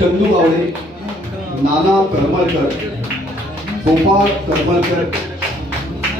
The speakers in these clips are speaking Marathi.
चंदू गावडे नाना करमळकर गोपाळ करमळकर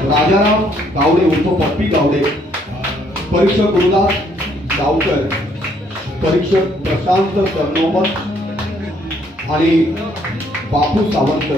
राजाराम गावडे उर्फ पप्पी गावडे परीक्षक गुरुदास गावकर परीक्षक प्रशांत सरनोबत आणि बापू सावंत.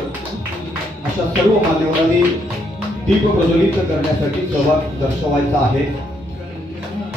अशा सर्व मान्यवरांनी दीप प्रज्वलित करण्यासाठी सहभाग दर्शवायचा आहे.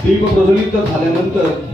दीप प्रज्वलित झाल्यानंतर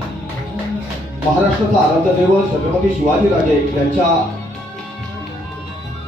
महाराष्ट्राचा आराध्य दैवत छत्रपती शिवाजीराजे यांच्या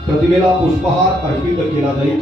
प्रतिमेला पुष्पहार अर्पित केला जाईल.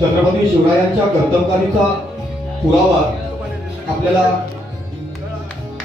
छत्रपती शिवरायांच्या कर्तबकारीचा पुरावा आपल्याला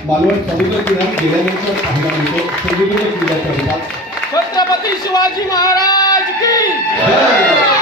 मालवण समुद्र किनारी गेल्यानंतर पाहायला मिळतो. समुद्र किल्ल्याच्या रूपात छत्रपती शिवाजी महाराज की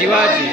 शिवाजी.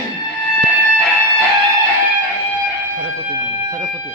सरस्वती सरस्वती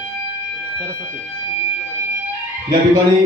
सरस्वती या ठिकाणी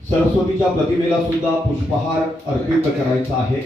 सरस्वतीच्या प्रतिमेला सुद्धा पुष्पहार अर्पित करायचा आहे.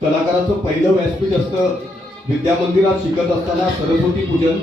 कलाकाराचं पहिलं व्यासपीठ असतं विद्या मंदिरात शिकत असताना सरस्वती पूजन.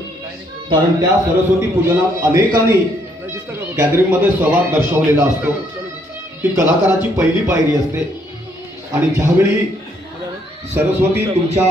कारण त्या सरस्वती पूजनात अनेकांनी गॅदरिंगमध्ये सहभाग दर्शवलेला असतो. ती कलाकाराची पहिली पायरी असते. आणि ज्यावेळी सरस्वती तुमच्या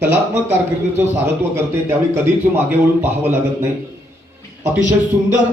कलात्मक कारकिर्दीचं सारत्व करते त्यावेळी कधीच मागे वळून पाहावं लागत नाही. अतिशय सुंदर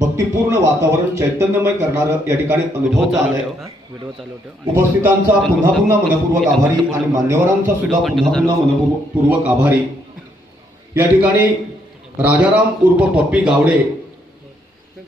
भक्तिपूर्ण वातावरण चैतन्यमय करणारं या ठिकाणी अनुभव आलंय उपस्थितांचा पुन्हा पुन्हा मनपूर्वक आभारी आणि मान्यवरांचा सुद्धा पुन्हा पुन्हा मनपूर्वक आभारी. या ठिकाणी राजाराम उर्फ पप्पी गावडे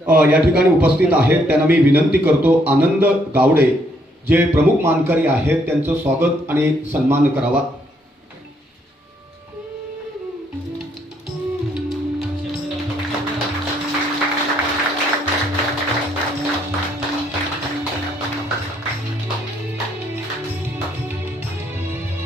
या ठिकाणी उपस्थित आहेत. त्यांना मी विनंती करतो आनंद गावडे जे प्रमुख मानकरी आहेत त्यांचं स्वागत आणि सन्मान करावा.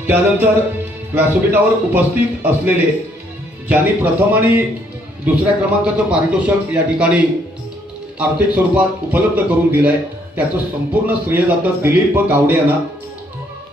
त्यानंतर व्यासपीठावर उपस्थित असलेले ज्यांनी प्रथम आणि दुसऱ्या क्रमांकाचं पारितोषिक या ठिकाणी आर्थिक स्वरूपात उपलब्ध करून दिलंय. त्याचं संपूर्ण श्रेय जातं दिलीप गावडे यांना.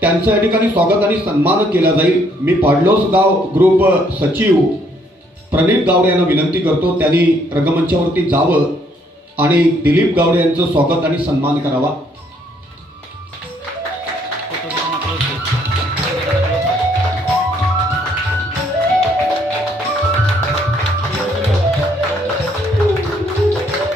त्यांचं या ठिकाणी स्वागत आणि सन्मान केला जाईल. मी पाडलोस गाव ग्रुप सचिव प्रदीप गावडे यांना विनंती करतो. त्यांनी रंगमंचावरती जावं आणि दिलीप गावडे यांचं स्वागत आणि सन्मान करावा.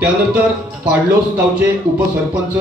त्यानंतर पाडलोस गावचे उपसरपंच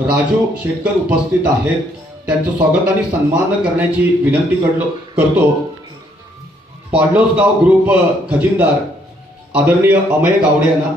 राजू शेटकर उपस्थित आहेत. त्यांचं स्वागत आणि सन्मान करण्याची विनंती करलो करतो. पाडलोस गाव ग्रुप खजिनदार आदरणीय अमय गावडे यांना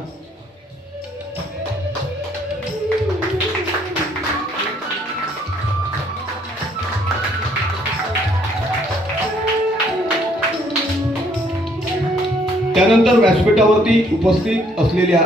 त्यानंतर व्यासपीठावरती उपस्थित असलेल्या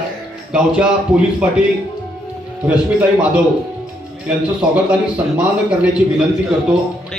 गावच्या पोलीस पाटील रश्मिताई माधव यांचं स्वागत आणि सन्मान करण्याची विनंती करतो.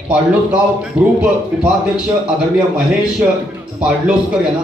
पाडलोस गाव ग्रुप उपाध्यक्ष आदरणीय महेश पाडलोसकर यांना.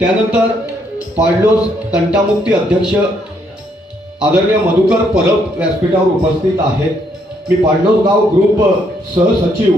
त्यानंतर पाडलोस तंटामुक्ती अध्यक्ष आदरणीय मधुकर परब व्यासपीठावर उपस्थित आहेत. मी पाडलोस गाव ग्रुप सहसचिव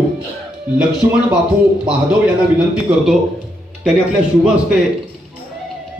लक्ष्मण बापू महादेव यांना विनंती करतो त्यांनी आपल्या शुभ हस्ते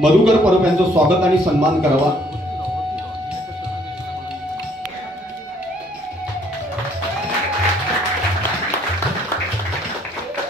मधुकर परब यांचं स्वागत आणि सन्मान करावा.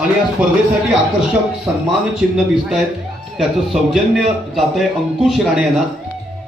आणि या स्पर्धेसाठी आकर्षक सन्मान चिन्ह दिसत आहेत. त्याचं सौजन्य जात आहे अंकुश राणे यांना.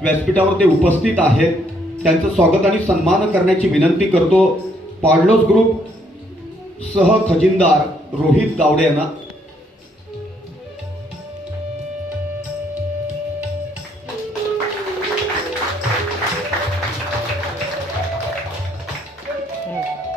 व्यासपीठावर ते उपस्थित आहेत. त्यांचं स्वागत आणि सन्मान करण्याची विनंती करतो पाडलोस ग्रुप सह खजिनदार रोहित गावडे यांना.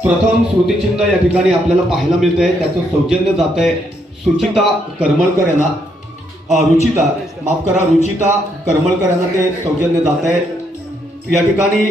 प्रथम स्मृतिचिन्ह या ठिकाणी आपल्याला पाहायला मिळतंय. त्याचं सौजन्य जात आहे सुचिता करमळकर यांना. रुचिता माफ करा रुचिता करमळकर यांना ते सौजन्य जात आहे या ठिकाणी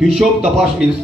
हिशोब तपासणीस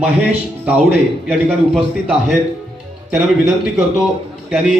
महेश गावडे या ठिकाणी उपस्थित आहेत. त्यांना मी विनंती करतो त्यांनी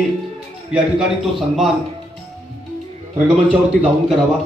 या ठिकाणी तो सन्मान रंगमंचावरती जाऊन करावा.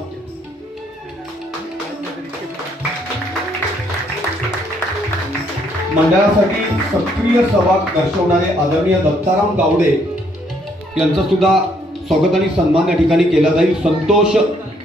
मंडळासाठी सक्रिय सहभाग दर्शवणारे आदरणीय दत्ताराम गावडे यांचं सुद्धा स्वागत आणि सन्मान या ठिकाणी केला जाईल. संतोष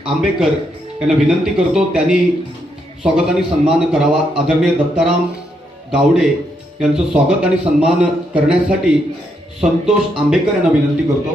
आंबेकर यांना विनंती करतो त्यांनी स्वागत आणि सन्मान करावा. आदरणीय दत्ताराम गावडे यांचं स्वागत आणि सन्मान करण्यासाठी संतोष आंबेकर यांना विनंती करतो.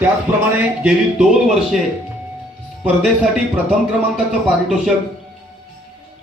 त्याचप्रमाणे गेली दोन वर्षे स्पर्धेसाठी प्रथम क्रमांकाचं पारितोषिक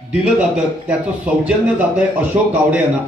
दिलं जातं. त्याचं सौजन्य जात आहे अशोक गावडे यांना.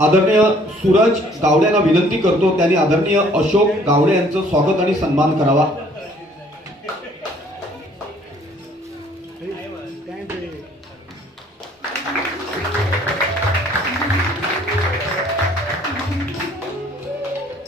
आदरणीय सूरज गावडे यांना विनंती करतो त्यांनी आदरणीय अशोक गावडे यांचं स्वागत आणि सन्मान करावा.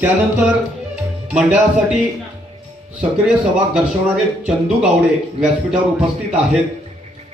त्यानंतर मंडळासाठी सक्रिय सहभाग दर्शवणारे चंदू गावडे व्यासपीठावर उपस्थित आहेत.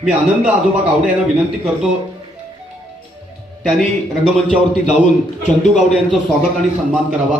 मी आनंद आजोबा गावडे यांना विनंती करतो त्यांनी रंगमंचावरती जाऊन चंदू गावडे यांचं स्वागत आणि सन्मान करावा.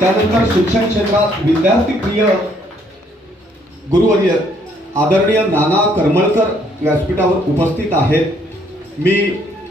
त्यानंतर शिक्षण क्षेत्रात विद्यार्थी प्रिय गुरुवर्य आदरणीय नाना करमळकर व्यासपीठावर उपस्थित आहेत. मी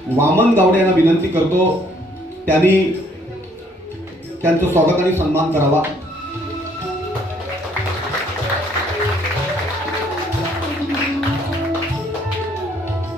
वामन गावडे यांना विनंती करतो त्यांनी त्यांचं स्वागत आणि सन्मान करावा.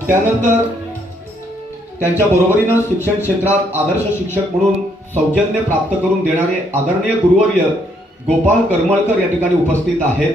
त्यानंतर त्यांच्या बरोबरीनं शिक्षण क्षेत्रात आदर्श शिक्षक म्हणून सौजन्य प्राप्त करून देणारे आदरणीय गुरुवर्य गोपाळ करमळकर या ठिकाणी उपस्थित आहेत.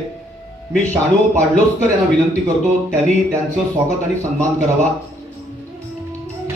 मी शाणू पाडलोसकर यांना विनंती करतो त्यांनी त्यांचं स्वागत आणि सन्मान करावा.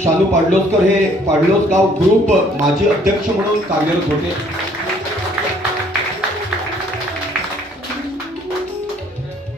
शालू पाडलोसकर हे पाडलोसगाव ग्रुप माजी अध्यक्ष म्हणून कार्यरत होते.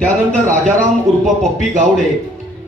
त्यानंतर राजाराम उर्फ पप्पी गावडे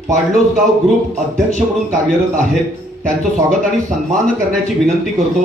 पाडलोसगाव ग्रुप अध्यक्ष म्हणून कार्यरत आहेत. त्यांचं स्वागत आणि सन्मान करण्याची विनंती करतो.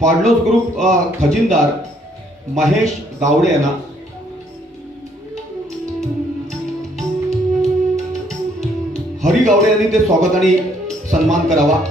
पाडलोस ग्रुप खजिनदार महेश गावडे यांना. हरी गावडे यांनी ते स्वागत आणि सन्मान करावा.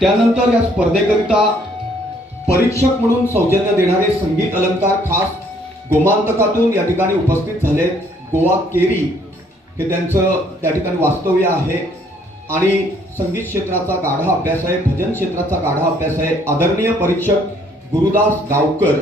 त्यानंतर या स्पर्धेकरिता परीक्षक म्हणून सौजन्य देणारे संगीत अलंकार खास गोमांतकातून या ठिकाणी उपस्थित झाले. गोवा केरी हे त्यांचं त्या ठिकाणी वास्तव्य आहे. आणि संगीत क्षेत्राचा गाढा अभ्यास आहे भजन क्षेत्राचा गाढा अभ्यास आहे. आदरणीय परीक्षक गुरुदास गावकर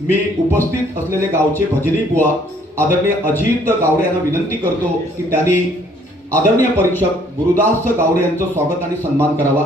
मी उपस्थित असलेले गावचे भजनी बुवा आदरणीय अजित गावडे यांना विनंती करतो की त्यांनी आदरणीय परीक्षक गुरुदास गावडे यांचं स्वागत आणि सन्मान करावा.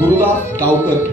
गुरुदास गावकर.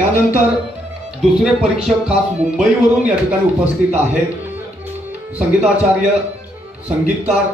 त्यानंतर दुसरे परीक्षक खास मुंबईवरून या ठिकाणी उपस्थित आहेत. संगीताचार्य संगीतकार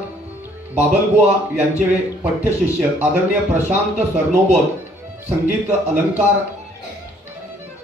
बाबलबुवा यांचे पठ्यशिष्य आदरणीय प्रशांत सरनोबत संगीत अलंकार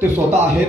ते स्वतः आहेत.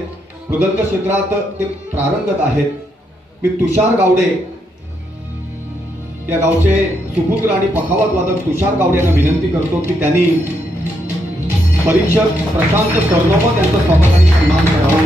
मृदंग क्षेत्रात ते प्रारंगत आहेत. मी तुषार गावडे या गावचे सुपुत्र आणि पखावत वादक तुषार गावडे यांना विनंती करतो की त्यांनी परीक्षक प्रशांत सरनोबत यांचं स्वागत आणि सन्मान करावा.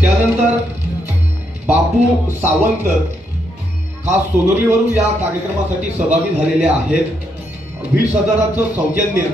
त्यानंतर बापू सावंत खास सोनोलीवरून या कार्यक्रमासाठी सहभागी झालेले आहेत. वीस हजाराचं सौजन्य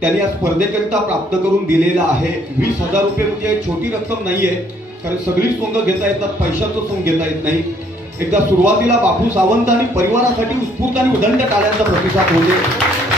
त्यांनी या स्पर्धेकरिता प्राप्त करून दिलेलं आहे. वीस हजार रुपये म्हणजे छोटी रक्कम नाही आहे कारण सगळी सोंग घेता येतात पैशाचं सोंग घेता येत नाही. एकदा सुरुवातीला बापू सावंत आणि परिवारासाठी उत्स्फूर्त आणि उदंड टाळ्यांचा प्रतिसाद होते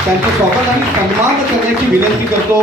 त्यांचं स्वागत आणि सन्मान करण्याची विनंती करतो.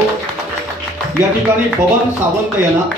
या ठिकाणी पवन सावंत यांना.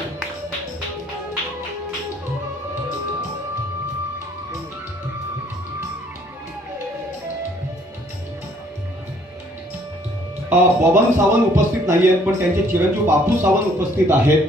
पवन सावंत उपस्थित नाही आहेत पण त्यांचे चिरंजीव बापू सावंत उपस्थित आहेत.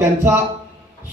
त्यांचा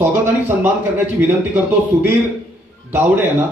स्वागत आणि सन्मान करण्याची विनंती करतो सुधीर दावडे यांना.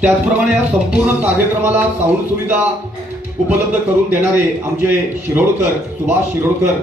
त्याचप्रमाणे या संपूर्ण कार्यक्रमाला साऊंड सुविधा उपलब्ध करून देणारे आमचे शिरोडकर सुभाष शिरोडकर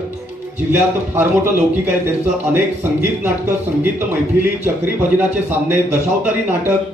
जिल्ह्यात फार मोठं लौकिक आहे. त्यांचं अनेक संगीत नाटकं संगीत मैफिली चक्री भजनाचे सामने दशावतारी नाटक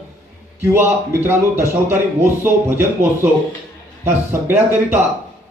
किंवा मित्रांनो दशावतारी महोत्सव भजन महोत्सव ह्या सगळ्याकरिता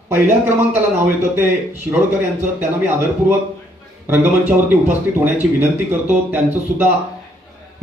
पहिल्या क्रमांकाला नाव येतं. ते शिरोडकर यांचं त्यांना मी आदरपूर्वक रंगमंचावरती उपस्थित होण्याची विनंती करतो. त्यांचं सुद्धा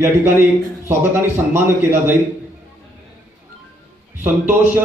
या ठिकाणी स्वागत आणि सन्मान केला जाईल. संतोष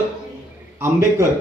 आंबेकर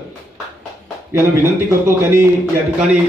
यांना विनंती करतो त्यांनी या ठिकाणी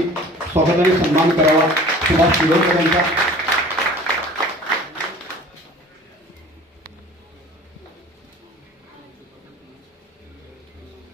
स्वागताने सन्मान करावा. सुभाष शिरोडकर यांचा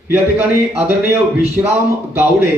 या ठिकाणी आदरणीय विश्राम गावडे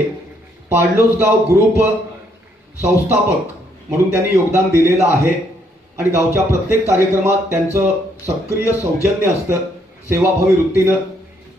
पाडलोसगाव ग्रुप संस्थापक म्हणून त्यांनी योगदान दिलेलं आहे. आणि गावच्या प्रत्येक कार्यक्रमात त्यांचं सक्रिय सौजन्य असतं सेवाभावी वृत्तीनं.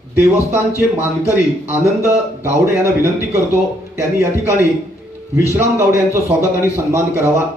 देवस्थानचे मानकरी आनंद गावडे यांना विनंती करतो त्यांनी या ठिकाणी विश्राम गावडे यांचं स्वागत आणि सन्मान करावा.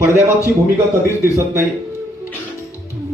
पडद्यामागची भूमिका कधीच दिसत नाही.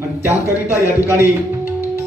आणि त्याकरिता या ठिकाणी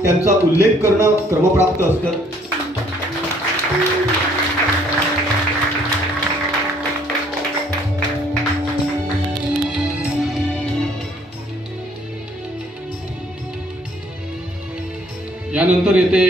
त्यांचा उल्लेख करणं क्रमप्राप्त असतं. त्यानंतर येते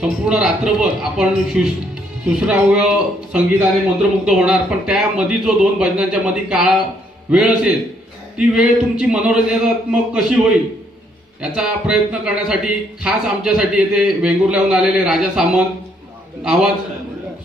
संपूर्ण रात्रभर आपण शुश सुश्राव्य संगीताने मंत्रमुग्ध होणार. पण त्यामध्ये जो दोन भजनांच्या मध्ये काळ वेळ असेल ती वेळ तुमची मनोरंजनात्मक कशी होईल याचा प्रयत्न करण्यासाठी खास आमच्यासाठी येथे वेंगुर्ल्याहून आलेले राजा सामंत नावाज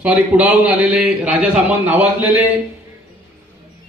सॉरी कुडाळहून आलेले राजा सामंत नावाजलेले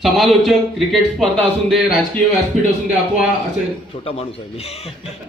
समालोचक क्रिकेट स्पर्धा असून दे राजकीय व्यासपीठ असून दे अथवा असे छोटा माणूस आहे मी.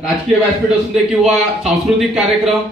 राजकीय व्यासपीठ असून दे किंवा सांस्कृतिक कार्यक्रम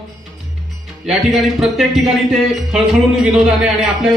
या ठिकाणी प्रत्येक ठिकाणी ते खळखळून विनोदाने आणि आपल्या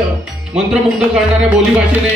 मंत्रमुग्ध करणाऱ्या बोलीभाषेने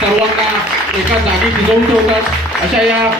सर्वांना एका जागी भिजवून ठेवतात. अशा या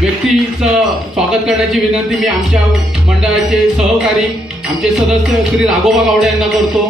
व्यक्तीचं स्वागत करण्याची विनंती मी आमच्या मंडळाचे सहकारी आमचे सदस्य श्री राघोबा गावडे यांना करतो.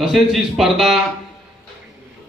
तसेच ही स्पर्धा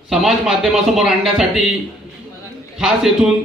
समाज माध्यमासमोर आणण्यासाठी खास येथून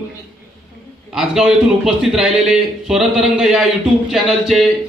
आजगाव येथून उपस्थित राहिलेले स्वरतरंग या यूट्यूब चॅनलचे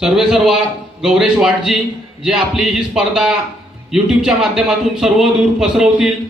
सर्वे सर्वा गौरेश वाटजी जे आपली ही स्पर्धा यूट्यूबच्या माध्यमातून सर्व दूर पसरवतील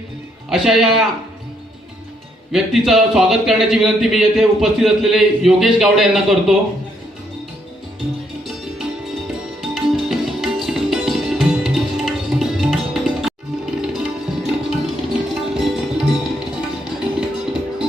अशा या व्यक्तीचं स्वागत करण्याची विनंती मी येथे उपस्थित असलेले योगेश गावडे यांना करतो.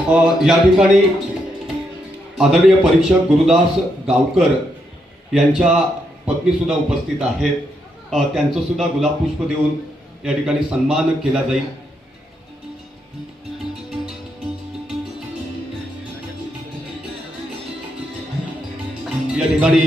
या ठिकाणी आदरणीय परीक्षक गुरुदास गावकर यांच्या पत्नीसुद्धा उपस्थित आहेत. त्यांचंसुद्धा त्यांचं सुद्धा गुलाब पुष्प देऊन या ठिकाणी सन्मान केला जाईल. या ठिकाणी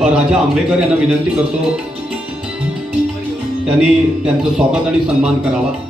राजा आंबेकर यांना विनंती करतो. त्यांनी त्यांचं स्वागत आणि सन्मान करावा.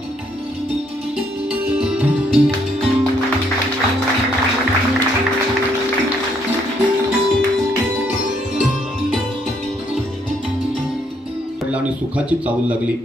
आणि सुखाची चावूल लागली.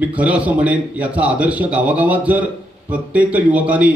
मी खरं असं म्हणेन याचा आदर्श गावागावात जर प्रत्येक युवकांनी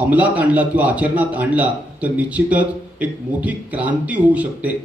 अंमलात आणला किंवा आचरणात आणला तर निश्चितच एक मोठी क्रांती होऊ शकते.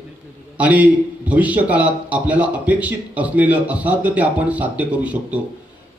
आणि भविष्य काळात आपल्याला अपेक्षित असलेलं असाध्य ते आपण साध्य करू शकतो.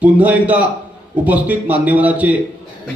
पुन्हा एकदा उपस्थित मान्यवराचे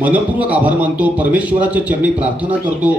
मनपूर्वक आभार मानतो परमेश्वराच्या चरणी प्रार्थना करतो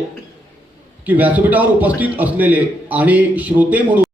की व्यासपीठावर उपस्थित असलेले आणि श्रोते म्हणून